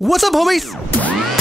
What's up, homies?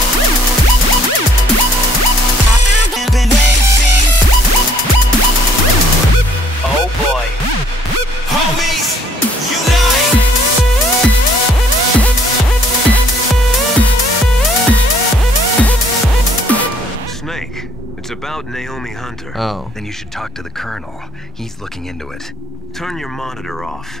About Naomi Hunter. Oh. Then you should talk to the Colonel. He's looking into it. Turn your monitor off.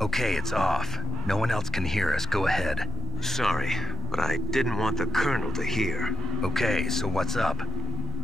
Okay, it's off. No one else can hear us. Go ahead. Sorry, but I didn't want the Colonel to hear. Okay, so what's up?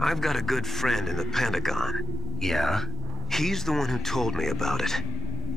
I've got a good friend in the Pentagon. Yeah? He's the one who told me about it.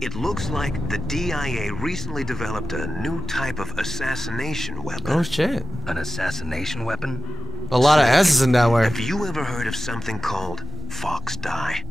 It looks like the DIA recently developed a new type of assassination weapon. Oh shit. An assassination weapon? A lot of S's in that word. Have you ever heard of something called Fox Die?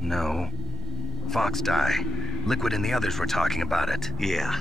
No. Fox die. Liquid and the others were talking about it. Yeah.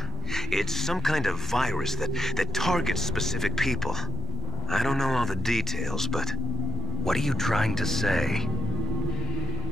It's some kind of virus that, that targets specific people. I don't know all the details, but What are you trying to say?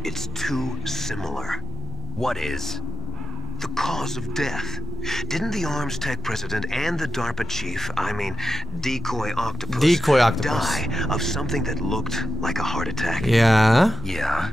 it's too similar. What is? The cause of death. Didn't the Arms Tech president and the DARPA chief, I mean, Decoy Octopus, Decoy Octopus. die of something that looked like a heart attack? Yeah. Yeah?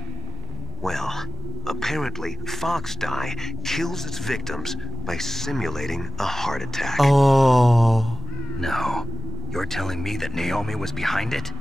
Well, apparently, Fox Die kills its victims by simulating a heart attack. Oh. No. You're telling me that Naomi was behind it?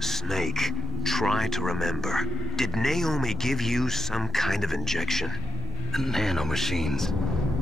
Snake, try to remember. Did Naomi give you some kind of injection? The nanomachines.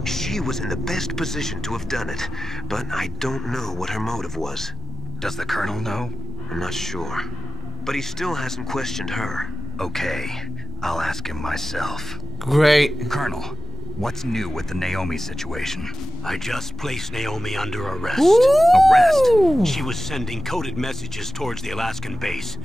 She was in the best position to have done it, but I don't know what her motive was. Does the Colonel know? I'm not sure. But he still hasn't questioned her. Okay. I'll ask him myself. Great. Colonel, what's new with the Naomi situation? I just placed Naomi under arrest. Arrest? She was sending coded messages towards the Alaskan base.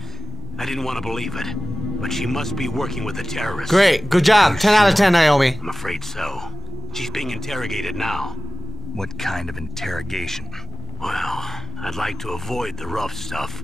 I didn't want to believe it, but she must be working with a terrorist. Great. Good job. 10 out of 10, Naomi. I'm afraid so. She's being interrogated now. What kind of interrogation? Well, I'd like to avoid the rough stuff,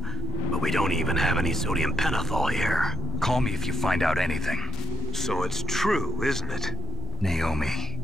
but we don't even have any sodium pentothal here. Call me if you find out anything. So it's true, isn't it? Naomi,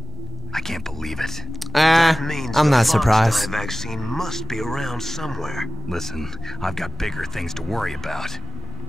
I can't believe it. Eh, that means I'm the not Fox surprised. Die vaccine must be around somewhere. Listen, I've got bigger things to worry about.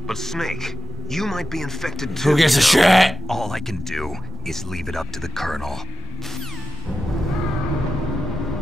But Snake, you might be infected too. Who gives a you shit? All I can do is leave it up to the Colonel.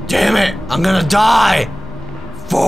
Damn it. I'm gonna die. Fuck.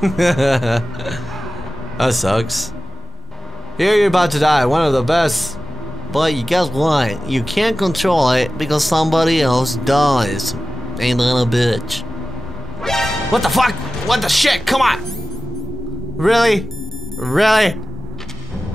that sucks. Here you're about to die. One of the best. But you guess what? You can't control it because somebody else dies. Ain't that a bitch? What the fuck? What the shit? Come on! Really? Really?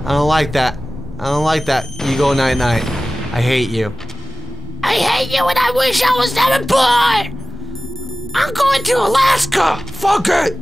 I don't like that. I don't like that. You go night night. I hate you. I hate you and I wish I was never born! I'm going to Alaska! Fuck it!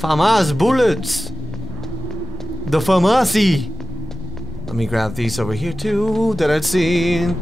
FAMAS bullets! The pharmacy! Let me grab these over here too that I'd seen.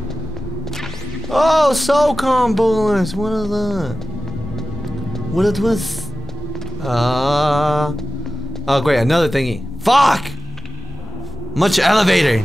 Oh, SOCOM bullets! What is that? What it was? Uh. Oh, great, another thingy. Fuck! Much elevator.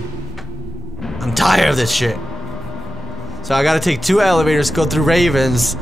I'm tired of this shit. So I gotta take two elevators, go through Ravens,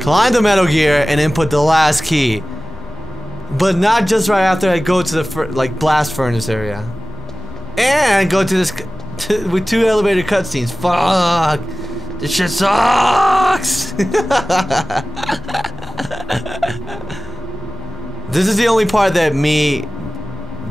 climb the Metal Gear, and input the last key. But not just right after I go to the like blast furnace area, and go to this with two elevator cutscenes. Fuck, this shit sucks. this is the only part that me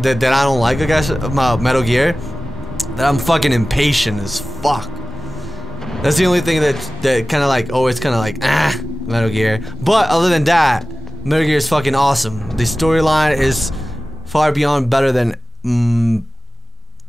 that that I don't like. I guess about Metal Gear that I'm fucking impatient as fuck. That's the only thing that that kind of like it's kind of like ah Metal Gear. But other than that, Metal Gear is fucking awesome. The storyline is far beyond better than mm,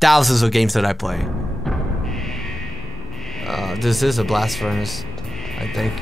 thousands of games that I play. Uh, this is a blast furnace, I think.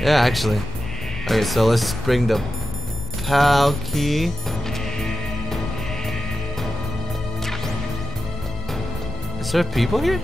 Yeah, actually. Okay, so let's bring the PAL key. Is there people here?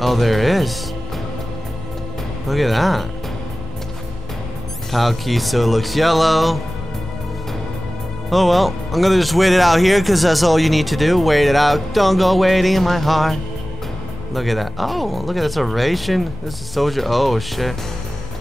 Oh, there is. Look at that. PAL key so it looks yellow. Oh well, I'm gonna just wait it out here because that's all you need to do. Wait it out. Don't go waiting in my heart. Look at that. Oh, look at this oration. This is a soldier. Oh shit.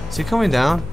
Is he coming down?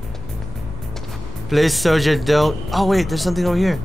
Please, soldier, don't. Oh wait, there's something over here.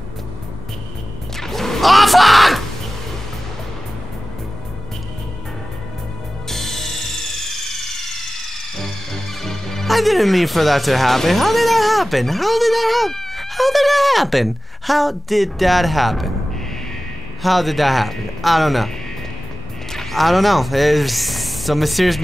Oh fuck! I didn't mean for that to happen. How did that happen? How did that happen? How did that happen? How did that happen? How did that happen? I don't know. I don't know. It's some mysterious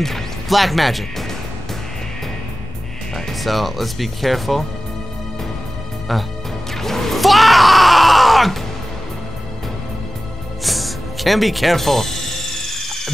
black magic. Alright, so let's be careful. Uh. Fuck! Can't be careful.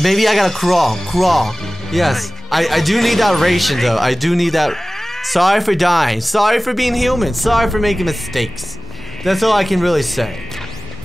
Maybe I gotta crawl. Crawl. Yes. I, I do need that ration though. I do need that. Sorry for dying. Sorry for being human. Sorry for making mistakes. That's all I can really say.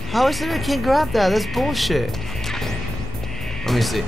How is it I can't grab that? That's bullshit. Let me see.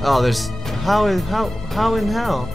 Oh, there's how is how how in hell?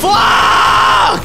Fuck!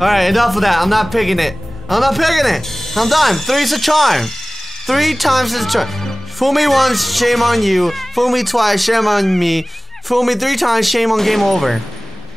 All right, enough of that. I'm not picking it. I'm not picking it. I'm done. Three's a charm. Three times is a charm. Fool me once, shame on you. Fool me twice, shame on me. Fool me three times, shame on game over.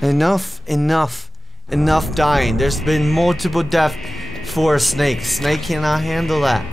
Enough, enough, enough dying. There's been multiple deaths for a snake. Snake cannot handle that.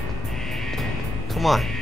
Come on.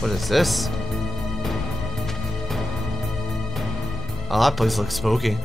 What is this? Oh, that place looks spooky.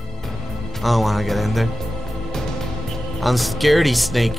I don't want to get in there. I'm scaredy snake.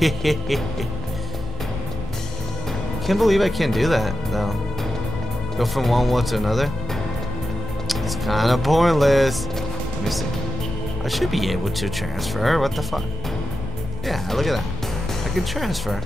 can't believe I can't do that, though. Go from one wall to another. It's kind of pointless. Let me see. I should be able to transfer. What the fuck? Yeah, look at that. I can transfer.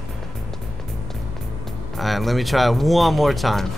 Alright, let me try one more time.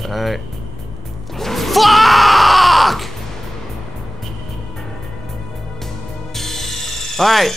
Alright. Fuck! Alright.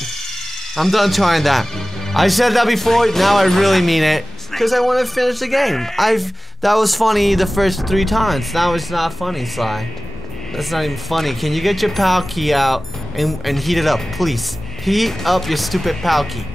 I'm done trying that. I said that before, now I really mean it. Because I want to finish the game. I've that was funny the first three times. Now it's not funny, Sly. That's not even funny. Can you get your PAL key out and, and heat it up, please? Heat up your stupid PAL key.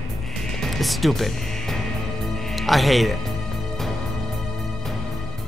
It's stupid. I hate it.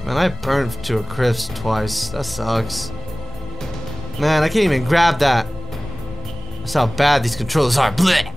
Man, I burned to a crisp twice. That sucks. Man, I can't even grab that. That's how bad these controllers are. Blech.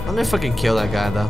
I'm gonna fucking kill that guy though.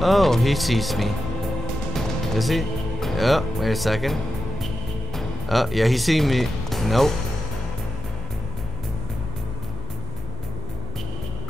Oh, he sees me. Is he? Oh, wait a second. Oh, yeah, he see me. Nope.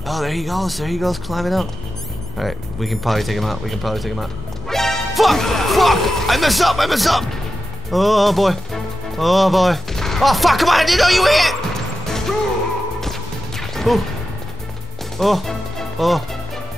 Oh, there he goes. There he goes climbing up. Alright, we can probably take him out. We can probably take him out. Fuck! Fuck! I messed up! I messed up! Oh boy. Oh boy. Oh fuck, come on! I didn't know you were here! Oh. Oh. Oh.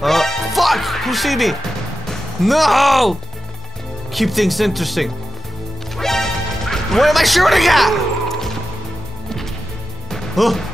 Oh. Fuck! Who see me? No! Keep things interesting. What am I shooting at? Oh.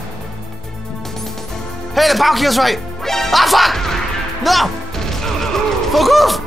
Hey, the is right. Ah, fuck! No! Fuck off!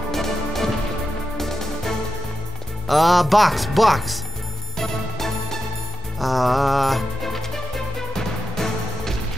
Uh, box, box. Uh.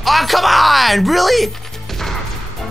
Oh, come on! Really?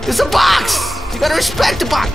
It's a box! You gotta respect the box!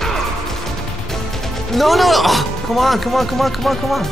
No, no, no! Oh, come on, come on, come on, come on, come on.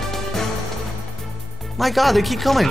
My god, they keep coming.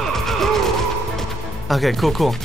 Okay, cool, cool.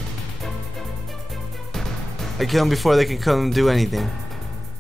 I kill them before they can come do anything.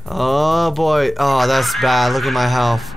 Oh boy. Oh, that's bad. Look at my health.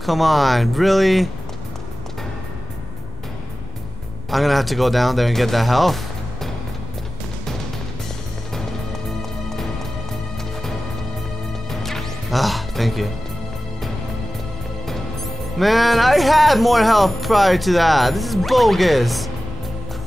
Come on, really? I'm gonna have to go down there and get that health. Ah, thank you. Man, I had more health prior to that. This is bogus.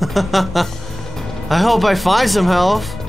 I hope I find some health.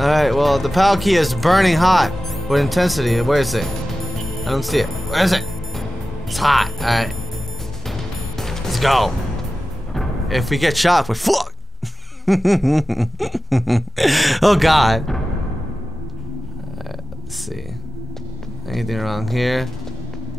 Alright, well, the PAL key is burning hot with intensity. Where is it? I don't see it. Where is it? It's hot. Alright. Let's go. If we get shot, we're fucked. oh, God. Alright, let's see. Anything around here?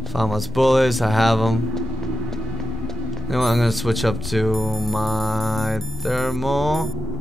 FAMAS bullets, I have them. You know I'm gonna switch up to my thermal.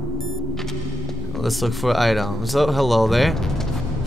Let's look for items. Oh, hello there.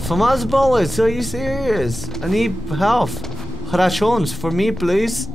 FAMAS bullets, are you serious? I need health. Rations for me, please.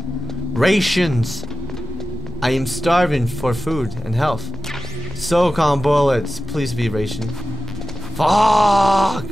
Rations. I am starving for food and health. SOCOM bullets, please be ration. Fuck!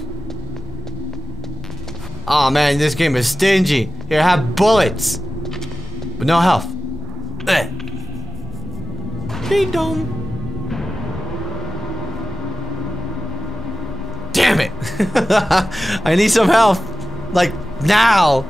Oh man, this game is stingy. Here, have bullets. But no health. Eh. Ding dong. I need some health. Like, now!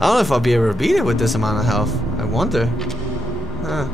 I don't know if I'll be able to beat it with this amount of health. I wonder. Huh.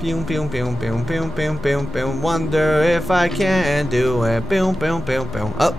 Boom, boom, boom, boom, boom, boom, boom, boom. Wonder if I can do it. Boom, boom, boom, boom. Up.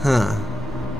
Huh.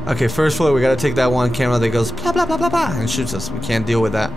Okay, first floor, we gotta take that one camera that goes blah blah blah blah blah and shoots us. We can't deal with that.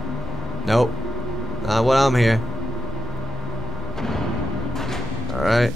Nope. Not what I'm here. Alright.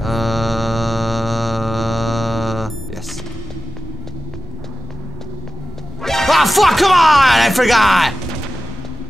Uh yes. Ah fuck come on! I forgot!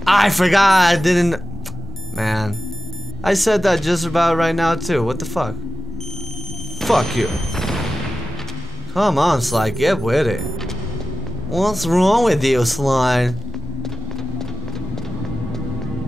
I forgot I didn't Man. I said that just about right now too. What the fuck? Fuck you. Come on, Sly, get with it. What's wrong with you, Sly?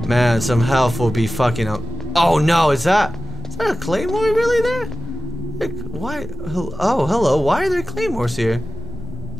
Man, some health will be fucking up. Oh no, is that that a claymore really there? Like, why? Oh, hello. Why are there claymores here?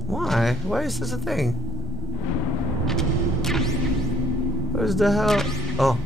Why? Why is this a thing? Where's the hell? Oh,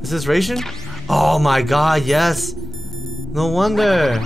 is this ration? Oh my God, yes. No wonder.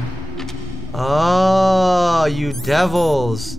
Oh, you devils.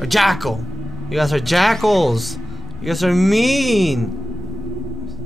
A jackal. You guys are jackals. You guys are mean.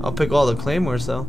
I'll pick all the claymores though.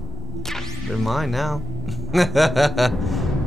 They're mine now.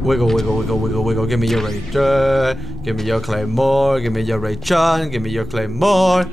wiggle, wiggle, wiggle, wiggle, wiggle. Give me your ray Give me your claymore. Give me your ray Give me your claymore.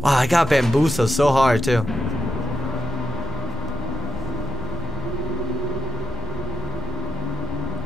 Wow, I got bamboozled so hard too.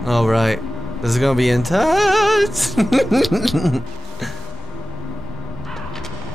All right, this is gonna be intense.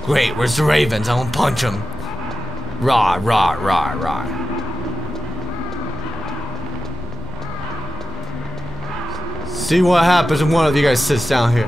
Great, where's the Ravens? I want to punch them. Rah, rah, rah, rah. See what happens when one of you guys sits down here.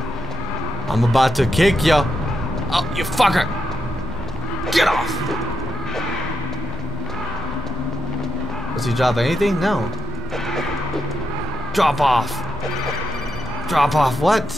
I'm about to kick ya. Oh, you fucker. Get off. Does he drop anything? No. Drop off. Drop off what?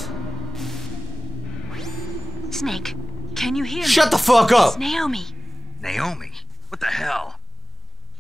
Snake, can you hear me? Shut the fuck up! It's Naomi. Naomi, what the hell?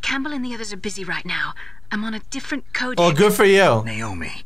Campbell and the others are busy right now. I'm on a different code. Oh, good for you. Naomi,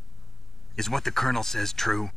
is what the Colonel says true?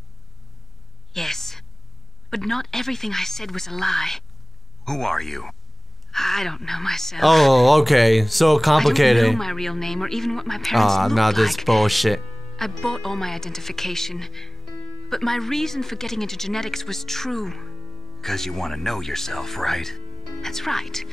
Yes. But not everything I said was a lie. Who are you? I don't know myself. Oh, okay. So complicated. I don't know my real name or even what my parents Ah, looked now this like. bullshit. I bought all my identification. But my reason for getting into genetics was true. Because you want to know yourself, right? That's right.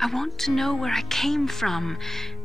I want to know where I came from.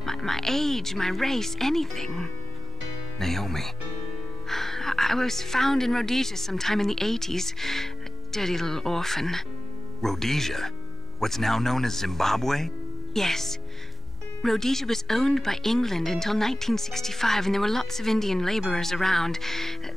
My, my age, my race, anything. Naomi, I, was found in Rhodesia sometime in the 80s. A dirty little orphan. Rhodesia, what's now known as Zimbabwe? Yes. Rhodesia was owned by England until 1965, and there were lots of Indian laborers around.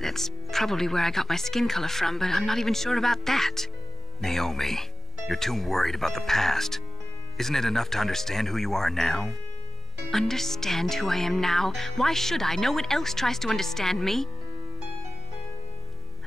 That's probably where I got my skin color from, but I'm not even sure about that. Naomi, you're too worried about the past. Isn't it enough to understand who you are now? Understand who I am now? Why should I? No one else tries to understand me.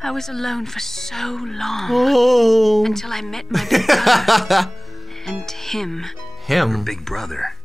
I was alone for so long Oh. until I met my big brother and him. Him. Your Big brother.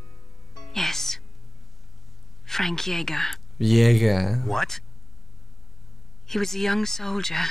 Yes. Frank Jaeger. Yeah. What? He was a young soldier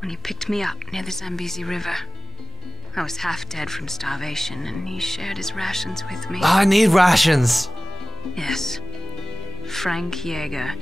when he picked me up near the Zambezi River. I was half dead from starvation, and he shared his rations with me. I need rations. Yes. Frank Jaeger.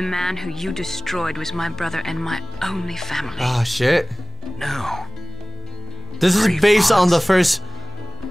The man who you destroyed was my brother and my only family. Oh shit. No. This is Three based on the first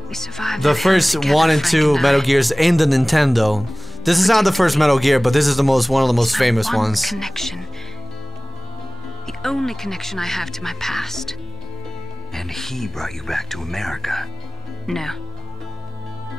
we survived the first one and two I. Metal Gears in the Nintendo. This is not the first Metal Gear, but this is the most one of the most famous one ones. connection. The only connection I have to my past. And he brought you back to America. No.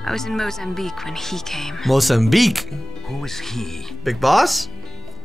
I was in Mozambique when he came. Mozambique. Who is he? Big Boss?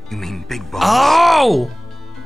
You mean Big Boss? Oh!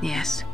Yes.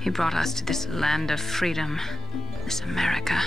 He brought us to this land of freedom, this America.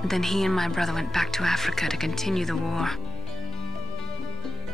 And then he and my brother went back to Africa to continue the war.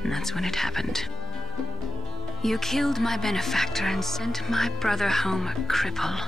And that's when it happened. You killed my benefactor and sent my brother home a cripple.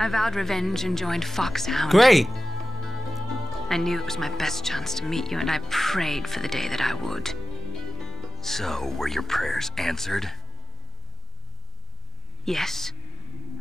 I vowed revenge and joined Foxhound. Great. I knew it was my best chance to meet you, and I prayed for the day that I would. So, were your prayers answered? Yes.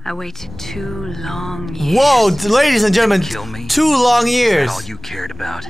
I waited two long years. Whoa, ladies and gentlemen, Kill me? two long Is years. that all you cared about?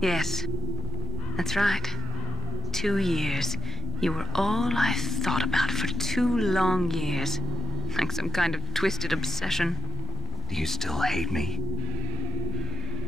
Yes. That's right. Two years. You were all I thought about for two long years. Like some kind of twisted obsession. Do you still hate me?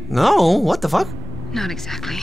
No, what the fuck? Not exactly.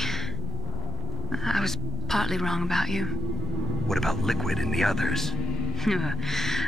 I was partly wrong about you. What about Liquid and the others?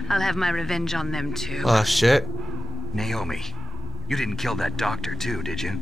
I'll have my revenge on them too. Oh shit. Naomi, you didn't kill that doctor too, did you?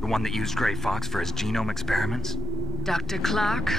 The one that used Gray Fox for his genome experiments? Dr. Clark?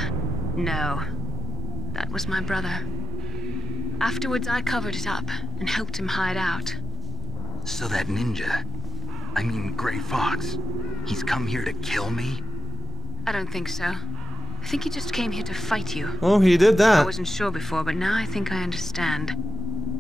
No. That was my brother. Afterwards, I covered it up and helped him hide out. So that ninja, I mean Gray Fox, he's come here to kill me? I don't think so. I think he just came here to fight you. Oh, he did that. I wasn't sure before, but now I think I understand.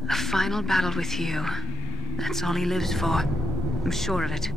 A final battle with you. That's all he lives for. I'm sure of it.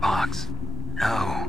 Fox? No.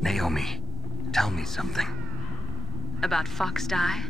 Naomi, tell me something. About Fox Die?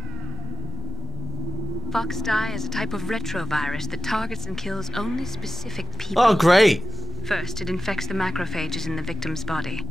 Fox Die is a type of retrovirus that targets and kills only specific people. Oh, great. First, it infects the macrophages in the victim's body.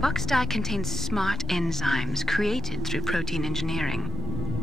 Fox Die contains smart enzymes created through protein engineering.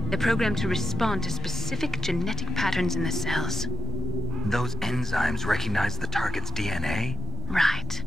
They're programmed to respond to specific genetic patterns in the cells. Those enzymes recognize the target's DNA? Right.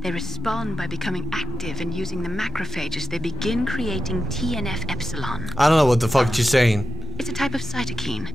They respond by becoming active and using the macrophages. They begin creating TNF epsilon. I don't know what the fuck you're saying. It's a type of cytokine,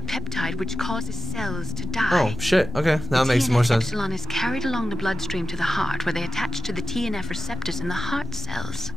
a peptide which causes cells to die. Oh, shit. Okay, that The makes more TNF sense. Epsilon is carried along the bloodstream to the heart, where they attach to the TNF receptors in the heart cells.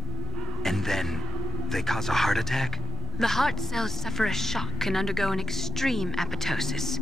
And then they cause a heart attack? The heart cells suffer a shock and undergo an extreme apoptosis.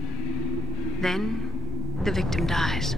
Then, the victim dies.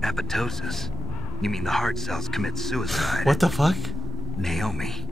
Apoptosis? You mean the heart cells commit suicide? What the fuck? Naomi,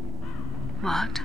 What?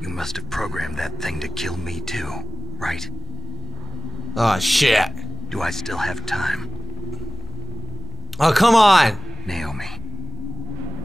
you must have programmed that thing to kill me too, right? Oh, shit. Do I still have time? Oh, come on. Naomi,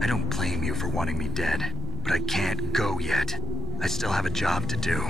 I don't blame you for wanting me dead, but I can't go yet. I still have a job to do.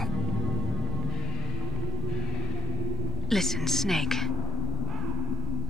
Listen, Snake.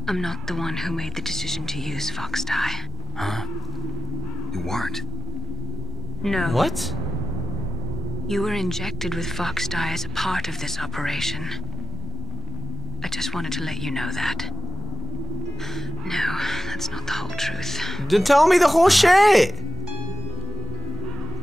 I'm not the one who made the decision to use Fox Die. Huh? You weren't. No. What? You were injected with Fox Die as a part of this operation. I just wanted to let you know that. No, that's not the whole truth. Then tell me the whole shit.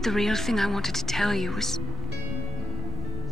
The real thing I wanted to tell you was.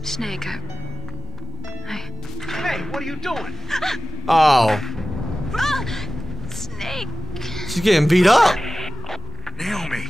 Snake, I. I. Hey, what are you doing? Oh! Snake! she's getting beat up. Naomi!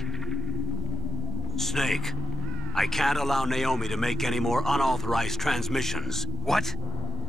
Snake, I can't allow Naomi to make any more unauthorized transmissions. What?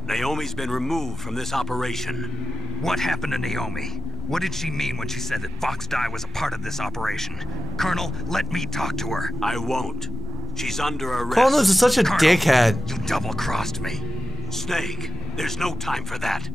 Naomi's been removed from this operation. What happened to Naomi? What did she mean when she said that Fox Die was a part of this operation? Colonel, let me talk to her. I won't. She's under arrest. Kronos is such a Colonel, dickhead. You double-crossed me. Snake, there's no time for that.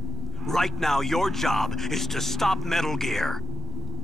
Right now, your job is to stop Metal Gear.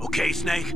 Okay, Snake?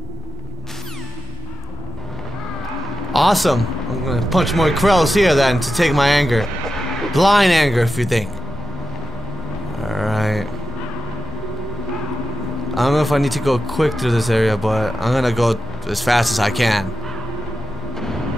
Awesome. I'm gonna punch more Krells here then to take my anger. Blind anger, if you think. Alright. I don't know if I need to go quick through this area, but I'm gonna go as fast as I can.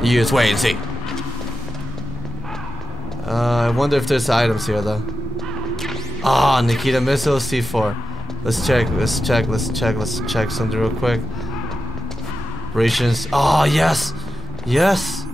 You just wait and see. Uh, I wonder if there's items here though. Ah, Nikita missile C4. Let's check, let's check, let's check, let's check something real quick. Rations. Oh, yes. Yes.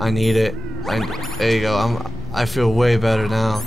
I need it. I, there you go. I'm. I feel way better now.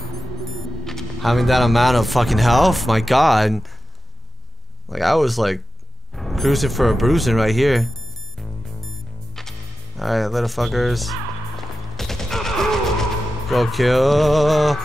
Having that amount of fucking health, my god. Like I was like cruising for a bruising right here. Alright, little fuckers. Go kill.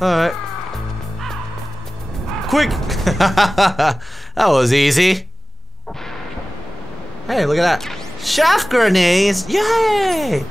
Alright. Quick! that was easy. Hey, look at that. Shaft grenades! Yay!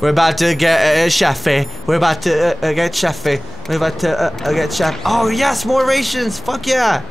We're about to get uh, Shaffy. We're about to uh, uh, get Shaffy. We're about to uh, uh, get Shaffy. Oh, yes, more rations! Fuck yeah!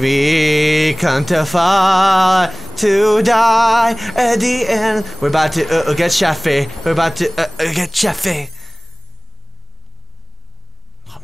We come to fall to die at the end. We're about to uh, uh, get Shaffy. We're about to uh, get Shaffy.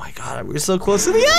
My god, we're so close to the end.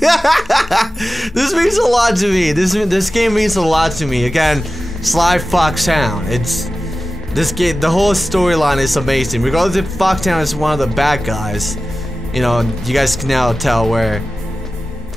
this means a lot to me. This this game means a lot to me. Again, Sly Foxhound. It's this game. The whole storyline is amazing. Regardless if Foxhound is one of the bad guys, you know, you guys can now tell where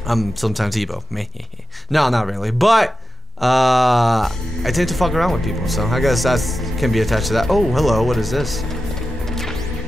I'm sometimes Evo. no, not really. But uh, I tend to fuck around with people, so I guess that can be attached to that. Oh, hello. What is this?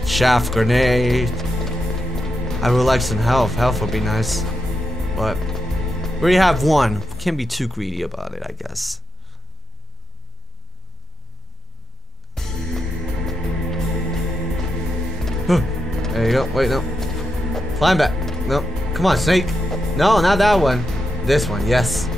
Shaft grenade. I would like some health. Health would be nice. But we already have one. Can't be too greedy about it, I guess. there you go. Wait, no. Climb back. No. Come on, snake. No, not that one. This one, yes.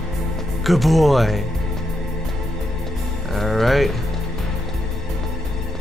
Good boy. Alright.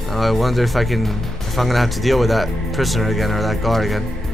Now I wonder if I can... If I'm gonna have to deal with that prisoner again, or that guard again.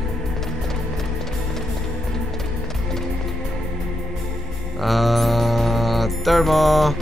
Uh, thermal.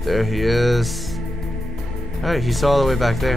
There he is. Alright, he's all the way back there.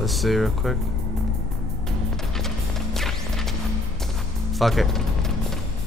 Let's see real quick. Fuck it.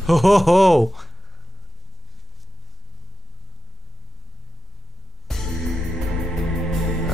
Ho ho ho!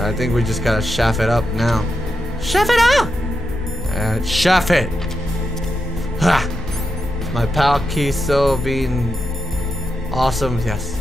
I think we just gotta shaft it up now. Shaft it up! Uh, and shaft it! Ha! My pal key still being awesome, yes.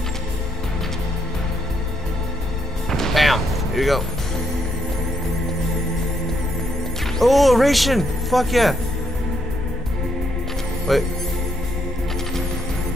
Bam! Here you go. Oh, ration! Fuck yeah! Wait.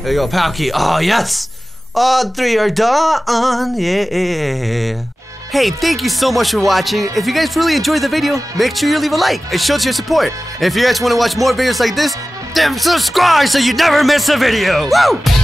There you go, PAL key. Oh, yes! All three are done! Yeah! Hey, thank you so much for watching. If you guys really enjoyed the video, make sure you leave a like. It shows your support. And if you guys want to watch more videos like this, then subscribe so you never miss a video. Woo!